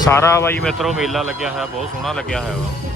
ਸਾਰਾ ਬਾਈ ਮਿੱਤਰੋ ਮੇਲਾ ਲੱਗਿਆ ਹੋਇਆ ਬਹੁਤ ਸੋਹਣਾ ਲੱਗਿਆ ਹੋਇਆ ਵਾ।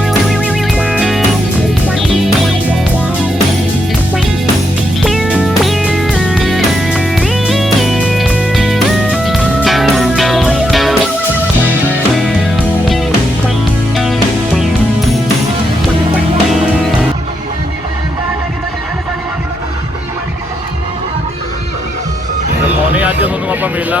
ਬਾਬਾ ਮੇਲਾ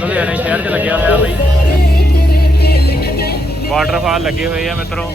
ਲੁਧਿਆਣੇ ਸ਼ਹਿਰ 'ਚ ਲੱਗਿਆ ਹੋਇਆ ਬਈ। ਵਾਟਰਫਾਲ ਲੱਗੇ ਹੋਏ ਆ ਮਿੱਤਰੋ।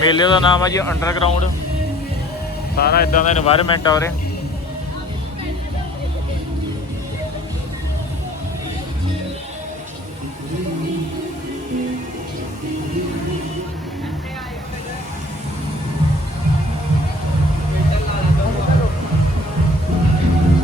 ਮੇਲੇ ਦਾ ਨਾਮ ਆ ਜੀ ਅੰਡਰਗਰਾਉਂਡ ਸਾਰਾ ਇਦਾਂ ਦਾ এনवायरमेंट ਆ ਉਰੇ।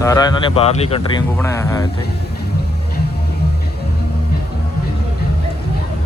ਸਾਰਾ ਇਹਨਾਂ ਨੇ ਬਾਹਰਲੀ ਕੰਟਰੀਆਂ ਨੂੰ ਬਣਾਇਆ ਹੈ ਇੱਥੇ।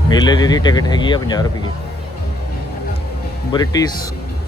ਮੇਲੇ ਦੀ ਦੀ ਟਿਕਟ ਹੈਗੀ ਆ 50 ਰੁਪਏ। ਬ੍ਰਿਟਿਸ਼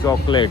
ਚਾਕਲੇਟ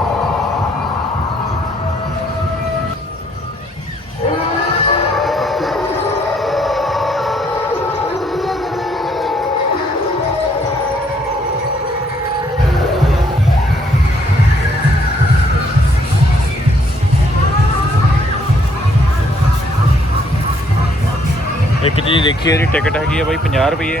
ਇੱਕ ਚੀਜ਼ ਦੇਖੀ ਇਹਦੀ ਟਿਕਟ ਹੈਗੀ ਆ ਬਾਈ 50 ਰੁਪਏ।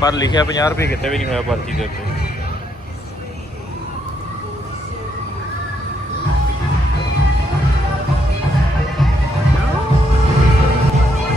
ਪਰ ਲਿਖਿਆ 50 ਰੁਪਏ ਕਿਤੇ ਵੀ ਨਹੀਂ ਹੋਇਆ ਪਰਚੀ ਦੇ ਉੱਤੇ।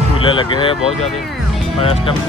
ਝੂਲੇ ਲੱਗੇ ਹੋਏ ਆ ਬਹੁਤ ਜ਼ਿਆਦਾ। ਪਰ ਇਸ ਟਾਈਮ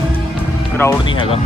ਕਰਾਊਡ ਨਹੀਂ ਹੈਗਾ।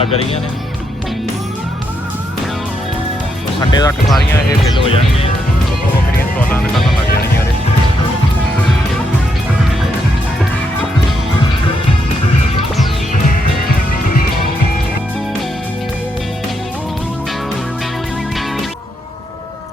ਲੱਗ ਰਹੀਆਂ ਨੇ। ਸੰਡੇ ਤੱਕ ਸਾਰੀਆਂ ਇਹ ਫਿਲ ਹੋ ਜਾਣਗੀਆਂ। ਵੱਖਰੀਆਂ ਸਟਾਲਾਂ ਦੁਕਾਨਾਂ ਲੱਗ ਜਾਣਗੀਆਂ ਇਹਦੇ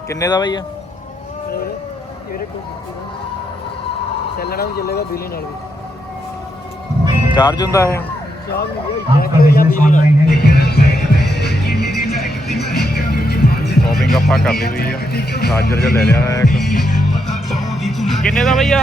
ਕਿੰਨੇ ਦਾ ਭਈਆ? ਇਹਦੇ ਕੋਲ ਚੱਲਣਾ ਵੀ ਚੱਲੇਗਾ ਬਿਜਲੀ ਨਾਲ ਵੀ। ਚਾਰਜ ਹੁੰਦਾ ਇਹ? ਸ਼ਾਪਿੰਗ ਆਪਾਂ ਕਰ ਲਈ ਹੋਈ ਆ। ਚਾਰਜਰ ਜਿਹਾ ਲੈ ਲਿਆ ਹੈ ਇੱਕ। ਕਿੰਨੇ ਦਾ ਭਈਆ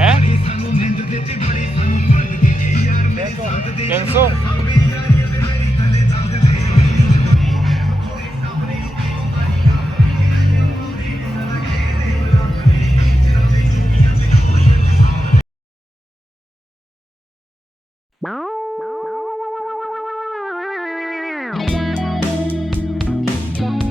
ਹੈ? 300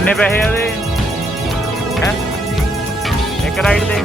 ਕਿੰਨੇ ਪੈਸੇ ਇਹਦੇ ਹੈ? ਇੱਕ ਰਾਈਡ ਦੇ